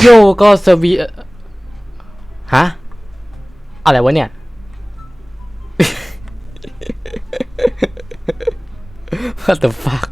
โยก็สวีฮะ อะไรวะเนี่ย What the fuck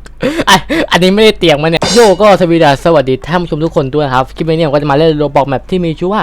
อะอันนี้ไม่ได้เตียมมาเนี่ย โยก็สวีดาสวัสดีท่านผู้ชมทุกคนด้วยครับ คลิปนี้เนี่ยผมก็จะมาเล่นโรบอกแมปที่มีชื่อว่า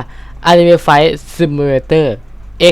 Anime Fight Simulator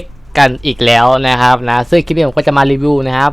X กันอีกแล้วนะครับนะ ซึ่งคลิปนี้ผมก็จะมารีวิวนะครับ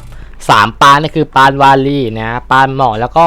สามปานนั่นคือปานวาลีนะปานหมอกแล้วก็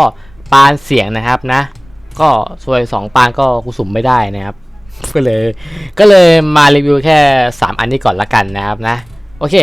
ปานเสียงนะครับนะ ก็ส่วนสองปานก็กูสุ่มไม่ได้นะครับ ก็เลย ก็เลยมารีวิวแค่ 3 อันนี้ก่อนละกันนะครับนะ โอเค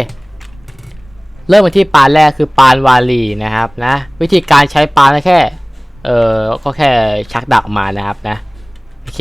เริ่มมาที่ปานแรกคือปานวาลีนะครับนะ วิธีการใช้ปานก็แค่ เออก็แค่ชักดาบออกมานะครับนะ โอเค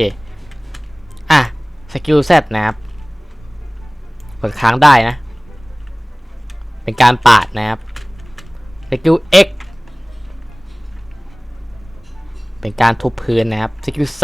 อะ สกิลเซตนะครับกดค้างได้นะ เป็นการปาดนะครับสกิล X เป็นการทุบพื้นนะครับสกิล C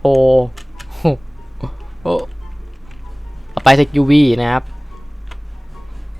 โอโอ้ต่อไปสกิล V นะครับ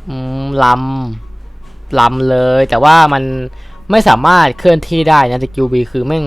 อืมลำลำเลย แต่ว่ามันไม่สามารถเคลื่อนที่ได้นะสกิล V คือแม่ง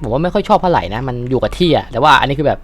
ผมว่าไม่ค่อยชอบเท่าไหร่นะ มันอยู่กับที่อะแต่ว่าอันนี้คือแบบ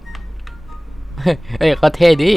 เอ้ยก็เท่ดี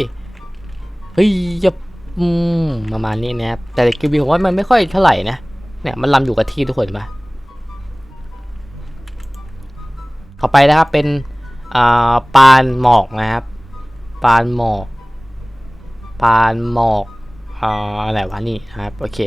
เฮ้ยจะอืมประมาณนี้นะครับแต่สกิล V ผมว่ามันไม่ค่อยเท่าไหร่นะเนี่ยมันลำอยู่กับที่ทุกคนเห็นปะ ต่อไปนะครับเป็นปานหมอกนะครับ ปานหมอก ปานหมอกอะไรวะนี่นะครับโอเค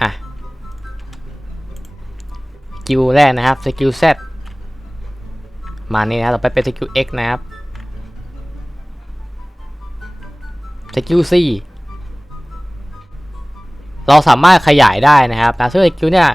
อะสกิลแรกนะครับสกิล Z มานี่นะครับต่อไปเป็นสกิล X นะครับสกิล C เราสามารถขยายได้นะครับนะซึ่งสกิลเนี่ย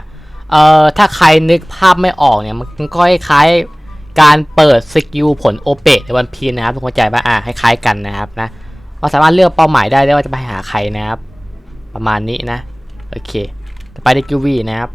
เอ่อถ้าใครนึกภาพไม่ออกเนี่ยมันก็คล้ายการเปิดสกิลผลโอเปตในวันพีนะครับทุกคนใจป่ะอ่าคล้ายๆกันนะครับนะเราสามารถเลือกเป้าหมายได้ได้ว่าจะไปหาใครนะครับ ประมาณนี้นะโอเคต่อไปสกิลวีนะครับ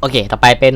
โอเค ต่อไปเป็น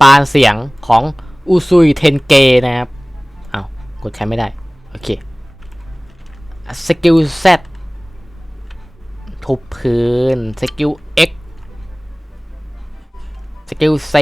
ปานเสียงของอุซุยเทนเกนะครับเอา้ากดใช้ไม่ได้ โอเค สกิล Z ทุบพื้นสกิล X สกิล C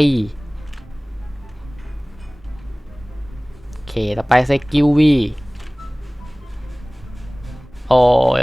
โอเค ต่อไปสกิล V โอ้ย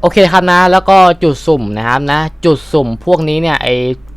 โอเคครับนะ แล้วก็จุดสุ่มนะครับนะ จุดสุ่มพวกนี้เนี่ยไอ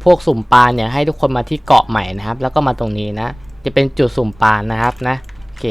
พวกสุ่มปลาเนี่ยให้ทุกคนมาที่เกาะใหม่นะครับ แล้วก็มาตรงนี้นะ จะเป็นจุดสุ่มปลานะครับนะ โอเค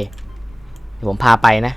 ผมพาไปนะ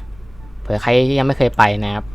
เผื่อใครที่ยังไม่เคยไปนะครับ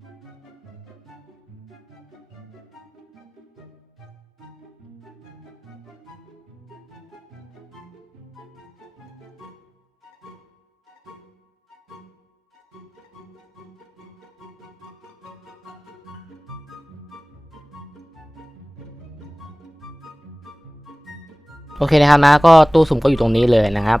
โอเคนะครับนะก็ตู้สุ่มก็อยู่ตรงนี้เลยนะครับ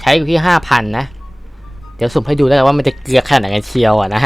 ใช้อยู่ที่ห้าพันนะ เดี๋ยวสุ่มให้ดูแล้วยว่ามันจะเกลือขนาดไหนกันเชียวอะนะ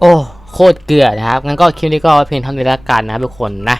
โอ้โคตรเกลือนะครับงั้นก็คลิปนี้ก็เพียงเท่านี้แล้วกันนะครับทุกคนนะ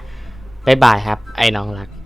บ๊ายบายครับ ไอ้น้องรัก